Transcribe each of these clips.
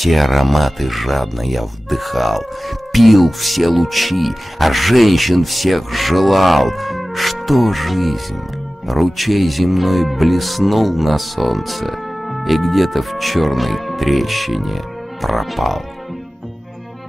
Все ароматы жадно я вдыхал, Пил все лучи, а женщин всех желал. Что жизнь? Ручей земной блеснул на солнце И где-то в черной трещине пропал.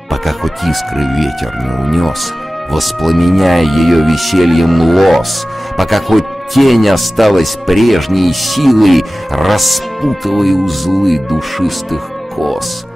Пока хоть искры ветер не унес, Воспламеняя ее весельем лос, Пока хоть тень осталась прежней силой, Распутывая узлы душистых кос.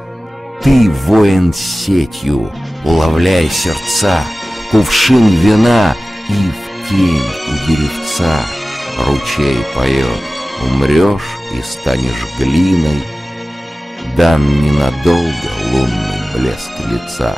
Ты воин сетью, уловляя сердца, Кувшин вина и в тень у деревца Ручей поет, умрешь и станешь глиной, Дан ненадолго лунный блеск лица.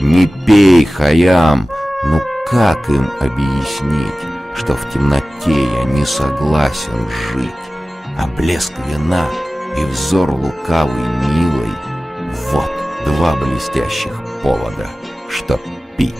Не пей, Хаям, ну как им объяснить, Что в темноте я не согласен жить, А блеск вина и взор лукавый милый — Вот два блестящих повода, чтоб пить.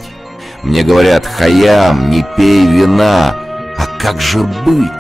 Мне говорят, Хаям, не пей вина, а как же быть?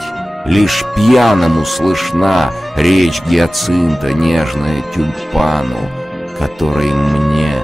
Лишь пьяному слышна речь гиацинта, нежная тюльпану, которой мне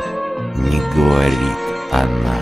не говорит она.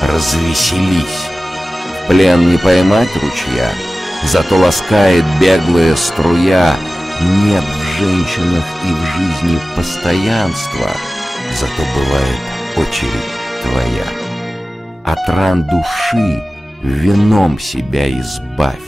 Развеселись, плен не поймать ручья, зато ласкает беглая струя. Нет в женщинах и в жизни постоянства, зато бывает очередь твоя. От ран души вином себя избавь.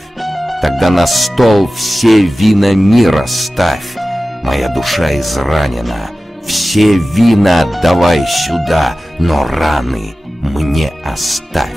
Тогда на стол все вина мира ставь. Моя душа изранена, все вина отдавай сюда, но раны мне оставь.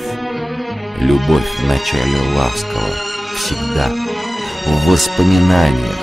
Любовь вначале ласкова, всегда, в воспоминаниях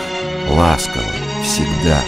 ласково, всегда,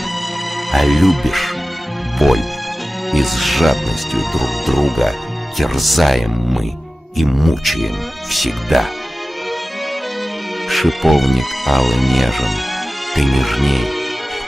а любишь боль, и с жадностью друг друга терзаем мы и мучаем всегда. Шиповник алый нежен, ты нежней,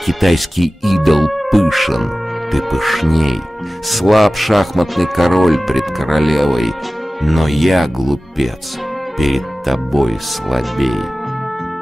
Китайский идол пышен, ты пышней, Слаб шахматный король пред королевой, Но я, глупец, перед тобой слабей.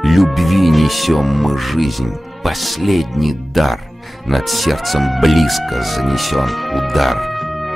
Любви несем мы жизнь, последний дар, Над сердцем близко занесен удар,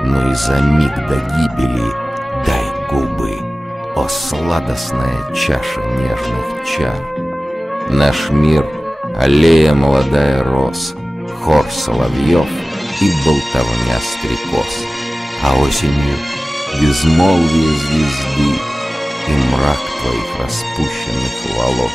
Но и за миг до гибели дай губы, О сладостная чаша нежных чар. Наш мир — аллея молодая роз, Хор соловьев и болтовня стрекоз, А осенью безмолвие звезды И мрак твоих распущенных волос.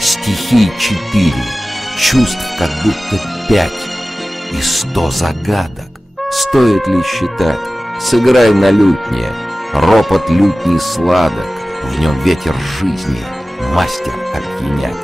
Стихи четыре, чувств как будто пять И сто загадок. Стоит ли считать? Сыграй на лютне, ропот лютни сладок, В нем ветер жизни, мастер опьянять.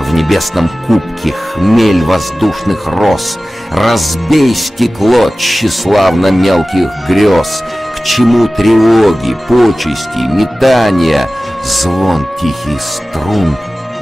В небесном кубке хмель воздушных роз, Разбей стекло тщеславно мелких грез, К чему тревоги, почести, метания, Звон тихий струн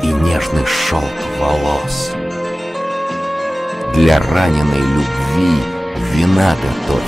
и нежный шелк волос. Для раненой любви вина готовь,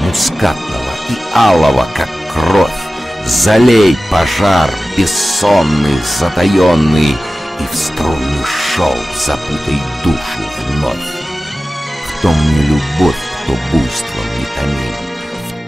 мускатного и алого, как кровь. Залей пожар бессонный, затаенный, И в струнный шелк запутай душу вновь. В том не любовь, кто буйством не томим,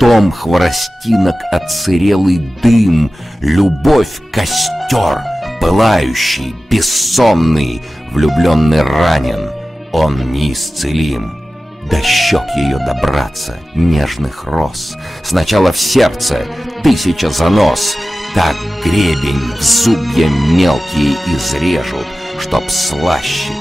Том хворостинок отсырелый дым, Любовь — костер, пылающий, бессонный, Влюбленный ранен, он неисцелим. До щек ее добраться, нежных роз. Сначала в сердце тысяча занос. Так гребень в зубья мелкие изрежут, Чтоб слаще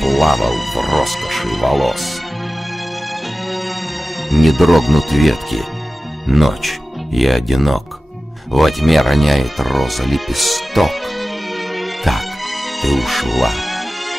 плавал в роскоши волос. Не дрогнут ветки, ночь, я одинок. Во тьме роняет роза лепесток. Так ты ушла,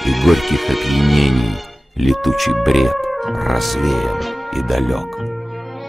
и горьких опьянений Летучий бред — развеян и далек.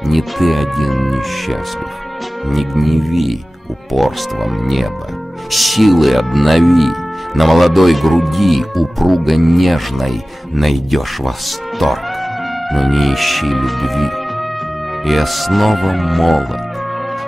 Не ты один несчастлив, не гневи упорством неба, силы обнови, на молодой груди упруго нежной найдешь восторг, но не ищи любви. Я снова молод,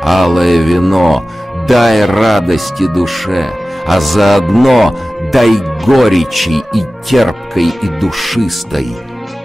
алое вино, дай радости душе, а заодно дай горечи и терпкой, и душистой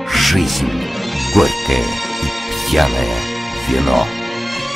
жизнь. Горькая и пьяное вино.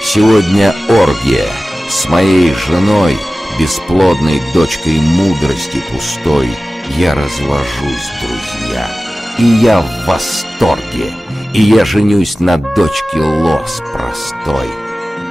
Сегодня оргия с моей женой, бесплодной дочкой мудрости пустой, я разложусь, друзья, и я в восторге, и я женюсь на дочке лос простой.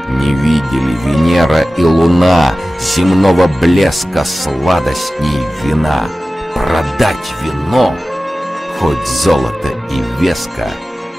Не видели Венера и Луна земного блеска сладостней вина. Продать вино, хоть золото и веска,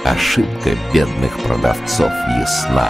ошибка бедных продавцов ясна.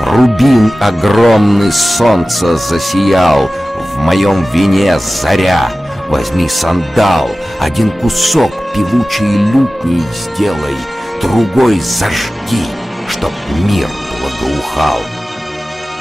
Рубин огромный солнца засиял, В моем вине заря. Возьми сандал, один кусок певучей лютней сделай, Другой зажги, чтоб мир благоухал.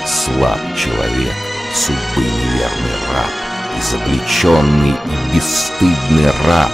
Слаб человек, судьбы неверный раб, Изобличенный и бесстыдный раб,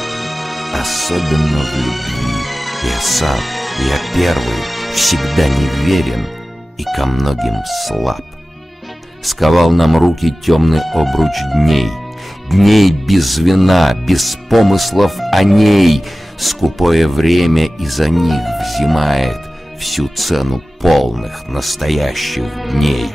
Особенно в любви. Я сам, я первый, всегда неверен и ко многим слаб. Сковал нам руки темный обруч дней, Дней без вина, без помыслов о ней, Скупое время из-за них взимает Всю цену полных настоящих дней.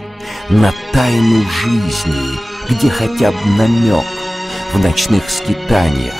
На тайну жизни, где хотя бы намек, В ночных скитаниях,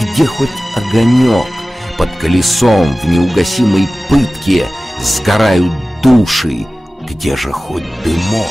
где хоть огонек, Под колесом в неугасимой пытке Сгорают души, где же хоть дымок?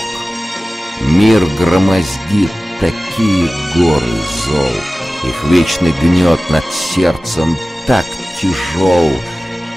Мир громоздит такие горы зол, Их вечный гнет над сердцем так тяжел.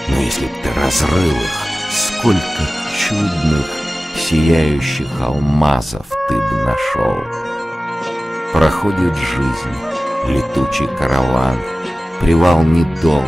Но если б ты разрыл их, сколько чудных, Сияющих алмазов ты б нашел. Проходит жизнь, летучий караван, Привал недолг,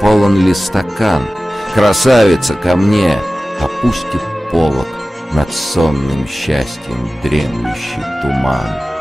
полон ли стакан, Красавица ко мне опустит полог Над сонным счастьем дремлющий туман.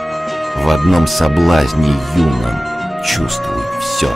В одном соблазне юном чувствуй все,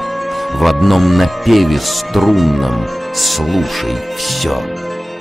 В одном напеве струнном слушай все.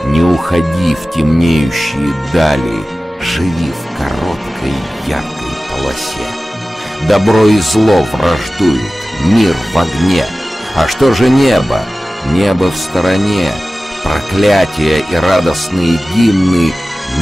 Не уходи в темнеющие дали, Живи в короткой яркой полосе. Добро и зло враждуют, мир в огне. А что же небо? Небо в стороне. Проклятия и радостные гимны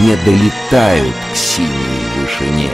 Не долетают к синей вышине.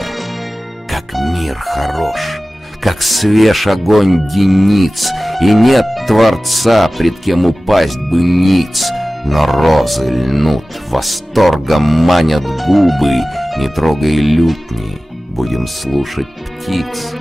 Мир хорош, как свеж огонь дениц, И нет Творца, пред кем упасть бы ниц, Но розы льнут, восторгом манят губы, Не трогай лютни, будем слушать птиц.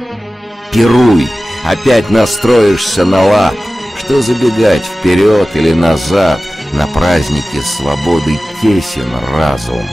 Пируй, опять настроишься на лад, Что забегать вперед или назад, На празднике свободы тесен разум.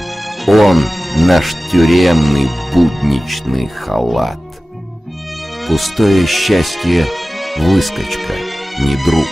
Он наш тюремный будничный халат. Пустое счастье — выскочка, не друг.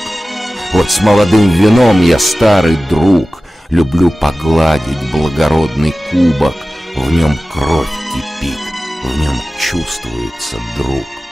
Вот с молодым вином я старый друг, Люблю погладить благородный кубок, В нем кровь кипит, в нем чувствуется друг.